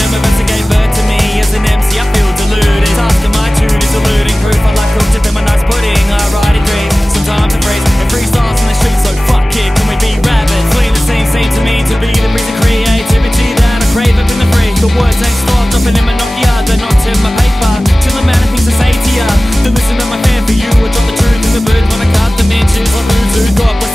cemetery.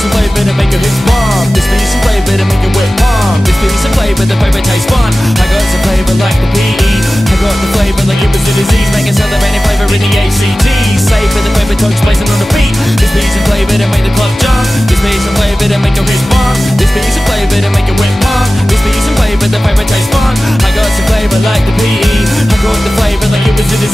piece of flavor to make it his bomb This piece of flavor to make it with mom This piece of flavor, the flavor tastes fun I got some flavor like the PE I got the flavor like it was a disease Making celebrating flavor in the ACT Savor the flavor touch placing on the beat. This piece of flavor to make the club jump. This piece of flavor to make it his bomb This piece of flavor to make it with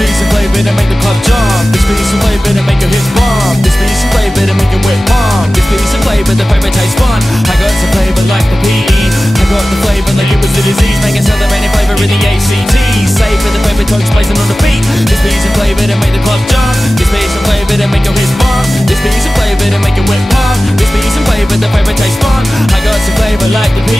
piece and play better make the club jump. This piece and play better make your hips bump. This piece and play better make your whip pump. This piece and play but the flavor tastes fun. I got the flavor like the PE. I got the flavor like it was a disease.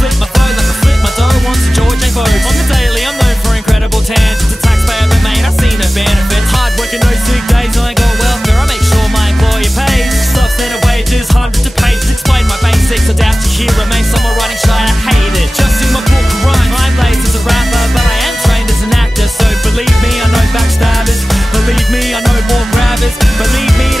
flip my foe like I flip my dough once to George A. Foe. On the daily, I'm known for incredible tangents. A taxpayer, but mate, I see no benefits. Hard working, no sick days, I ain't got welfare. I make sure my employer pays. Stop set of wages, hundreds of pages. Explain my basics, adapt to hear here, remain somewhere writing shy. I hate it. Just in my book, rhyme. I'm late as a rapper, but I am trained as an actor. So believe me, I know backstabbers. Believe me, I know more grabbers. Believe me,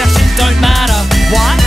that shit don't matter. Why?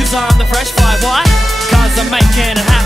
Cause I'm the fresh fly, why? Cause I'm making it happen.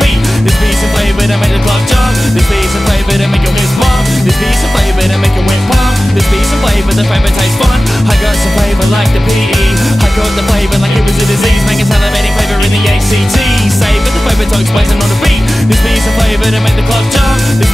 piece of flavor to make the clock jump. This piece of flavor to make your hips pump This piece of flavor to make your whip pump This piece of flavor, the flavor tastes fun. I got some flavor like the PE I got the flavor like it was a disease. Making salivating flavor in the ACT Savor the flavor talks explain on the beat. This piece of flavor to make the clock jump. This